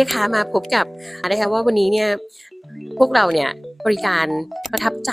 นะคะมาพบกับนะคะว่าวันนี้เนี่ยพวกเราเนี่ยบริการประทับใจ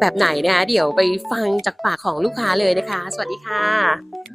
แบบไหนนะคะเดี๋ยวไปฟังจากปากของลูกค้าเลยนะคะ สวัสดีค่ะ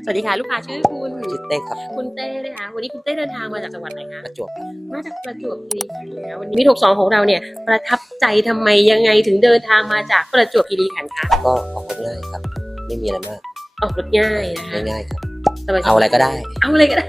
สวัสดีค่ะ ลูกค้าชื่อคุณชื่อเต้ครับคุณเต้นะคะวันนี้คุณเต้เดินทางมาจากจังหวัดไหนคะประจวบครับมาจากประจวบคีรีขันธ์นะคะวันนี้มิถกสองของเราเนี่ยประทับใจทำไมยังไงถึงเดินทางมาจากประจวบคีรีขันธ์คะก็ออกรถง่ายครับ ไม่มีอะไรมากออกรถง่ายนะคะง่ายๆครับสบายๆเอาอะไรก็ได้ เอาอะไรก็ได้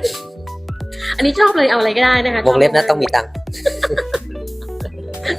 อันนี้ชอบเลยเอาอะไรก็ได้นะคะวงเล็บนะชต้องมีตังค์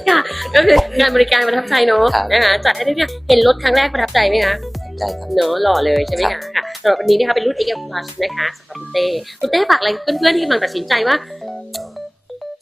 ค่ะก็คืองานบริการประทับใจเนาะครับนะคะจัดให้ได้เนี่ยเห็นรถครั้งแรกประทับใจไหมคะใช่ครับเนาะหล่อเลยใช่ไหมคะค่ะสำหรับวันนี้นะคะเป็นรุ่น XF Plus นะคะสำหรับคุณเต้คุณเต้ฝากอะไรเพื่อนๆที่กำลังตัดสินใจว่า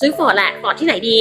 ซื้อฟอร์ดแหละฟอร์ดที่ไหนดี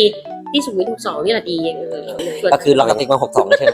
ที่สุขุมวิทสองนี่แหละดีเออชวนก็คือล็อกกระติกมาหกสองใช่ไหม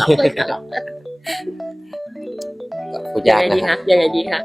ล็อกเลยค่ะล็อ กก็พูดยัยางกไงนะดีครัคะบยังไงดีคะ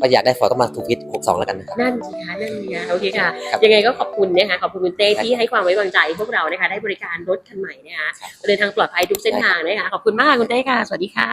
ก็อยากได้ฟอร์ก็มาถูกพิษหกสองแล้วกันนะครับ นั่นสิคะนั่นสิคะโอเคค่ะ ครับยังไงก็ขอบคุณนะคะขอบคุณคุณเต้ที่ให้ความไว้วางใจพวกเรานะคะได้บริการรถคันใหม่นะคะครับเดินทางปลอดภัยทุกเส้นทางนะคะขอบคุณมากคุณเต้ค่ะ สวัสดีค่ะ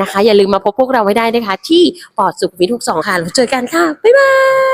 นะคะ อย่าลืมมาพบพวกเราไว้ได้นะคะ ที่ปอดสุขวิททุกสองค่ะเราเจอกันค่ะ บ๊ายบาย